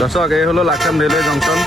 দর্শক, এই হলো লাকসাম রেলওয়ে জংশন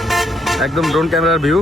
একদম ড্রোন ক্যামেরার ভিউ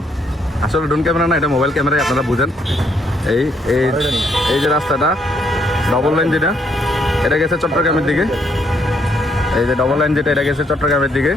আসলে ড্রোন ক্যামেরা না, এটা মোবাইল ক্যামেরায় আপনারা বুঝেন। এই এই যে রাস্তাটা ডবল লাইন যেটা, এটা গেছে চট্টগ্রামের দিকে। এই যে ডবল লাইন যেটা, এটা গেছে চট্টগ্রামের দিকে।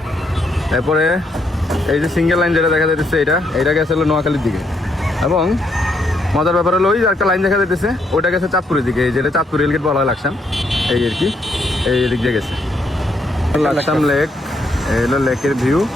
তারপরে এই যে সিঙ্গেল লাইন যেটা দেখা যাচ্ছে এটা এটা গেছে হলো নোয়াখালীর দিকে। এবং মজার ব্যাপার হলো, ওই একটা লাইন দেখা যাচ্ছে ওইটা গেছে চাঁদপুরের দিকে। এই যেটা চাঁদপুর রেলগেট বলা হয় লাকসাম। এই আর কি, এই দিক দিয়ে গেছে। লাকসাম লেক এই হলো লেকের ভিউ।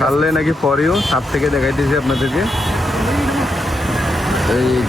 পারলে নাকি পরেও সাপ থেকে দেখাইতেছি আপনাদেরকে। এই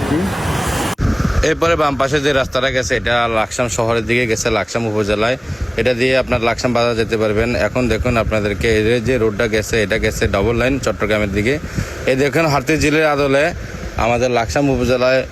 এরপরে বাম পাশে যে রাস্তাটা গেছে এটা লাকসাম শহরের দিকে গেছে লাকসাম উপজেলায়। এটা দিয়ে আপনার লাকসাম বাজার যেতে পারবেন। এখন দেখুন আপনাদেরকে এই যে- রোডটা গেছে এটা গেছে ডবল লাইন চট্টগ্রামের দিকে। এই দেখুন হাতি ঝিলের আদলে আমাদের লাকসাম উপজেলায়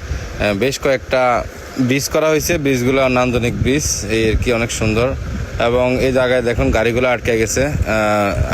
বেশ কয়েকটা ব্রিজ করা হয়েছে। ব্রিজগুলো নান্দনিক ব্রিজ এই আর কি অনেক সুন্দর। এবং এই জায়গায় দেখুন গাড়িগুলো আটকে গেছে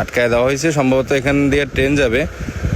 আটকায় দেওয়া হয়েছে। সম্ভবত এখান দিয়ে ট্রেন যাবে।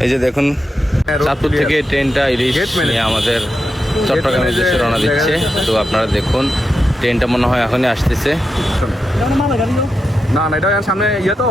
এই যে দেখুন চাঁদপুর থেকে ট্রেনটা ইলিশ নিয়ে আমাদের চট্টগ্রামের দেশে রওনা দিচ্ছে। তো আপনারা দেখুন ট্রেনটা মনে হয় এখনই আসতেছে। না না এটা সামনে ইয়ে তো।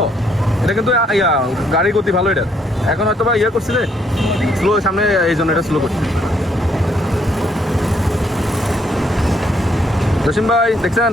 এটা কিন্তু ইয়া গাড়ির গতি ভালো এটা। এখন হয়তো বা ইয়ে করছিলে? স্লো সামনে এই জন্য এটা স্লো করছে জসিম ভাই, দেখছেন?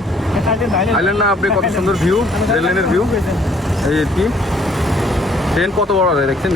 আইলেন না, আপনি কত সুন্দর ভিউ রেল লাইনের ভিউ এই কি ট্রেন কত বড় আছে দেখছেন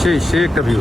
সেই সেই একটা ভিউ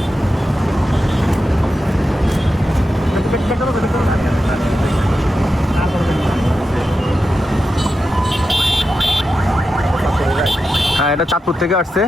এটা চাঁদপুর থেকে আসছে।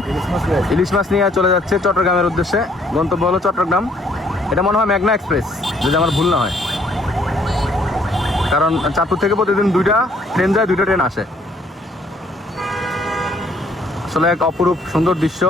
ইলিশ মাছ নিয়ে চলে যাচ্ছে চট্টগ্রামের উদ্দেশ্যে। গন্তব্য হলো চট্টগ্রাম। এটা মনে হয় মেঘনা এক্সপ্রেস, যদি আমার ভুল না হয়। কারণ চাঁদপুর থেকে প্রতিদিন দুইটা ট্রেন যায়, দুইটা ট্রেন আসে। আসলে এক অপরূপ সুন্দর দৃশ্য।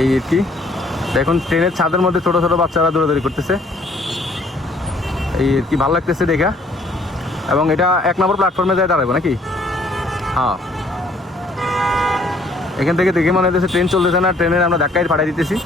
এই আর কি। দেখুন, ট্রেনের ছাদের মধ্যে ছোট ছোট বাচ্চারা দৌড়াদৌড়ি করতেছে। এই আর কি, ভালো লাগতেছে দেখা। এবং এটা এক নম্বর প্ল্যাটফর্মে যায় দাঁড়াবো নাকি? হ্যাঁ। এখান থেকে দেখে মনে হচ্ছে ট্রেন চলতেছে না, ট্রেনের আমরা ধাক্কায় পাঠাই দিতেছি।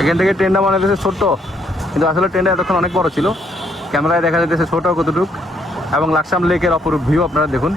এখান থেকে ট্রেনটা মনে হচ্ছে ছোট্ট, কিন্তু আসলে ট্রেনটা এতক্ষণ অনেক বড় ছিল। ক্যামেরায় দেখা যাচ্ছে ছোট কতটুক, এবং লাকসাম লেকের অপরূপ ভিউ আপনারা দেখুন।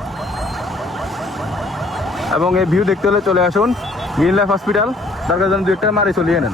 এবং এই ভিউ দেখতে হলে চলে আসুন গ্রিন লাইফ হসপিটাল। দরকার যেন দু একটা মারি চলিয়ে নেন।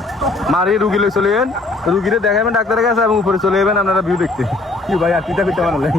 মারি, রুগী লই চলে যান রুগীরে দেখাবেন, ডাক্তারের কাছে, এবং উপরে চলে যাবেন আপনারা ভিউ দেখতে। কি ভাই, আর পিঠা পিঠা বানালেন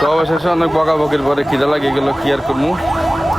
তো অবশেষে অনেক বকা বকির পরে খিদা লাগিয়ে গেল, কি আর করব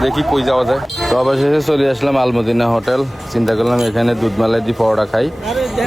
দেখি কই যাওয়া যায়। তো অবশেষে চলে আসলাম আলমদিনা হোটেল। চিন্তা করলাম এখানে দুধ মালাই দিয়ে পরোটা খাই।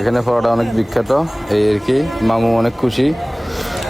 এখানে পরোটা অনেক বিখ্যাত। এই আর কি, মামু অনেক খুশি।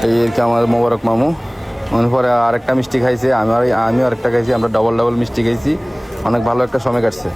এই আর কি আমার মোবারক মামু। পরে আরেকটা মিষ্টি খাইছে, আমি আর আমি আরেকটা খাইছি, আমরা ডবল ডবল মিষ্টি খাইছি। অনেক ভালো একটা সময় কাটছে।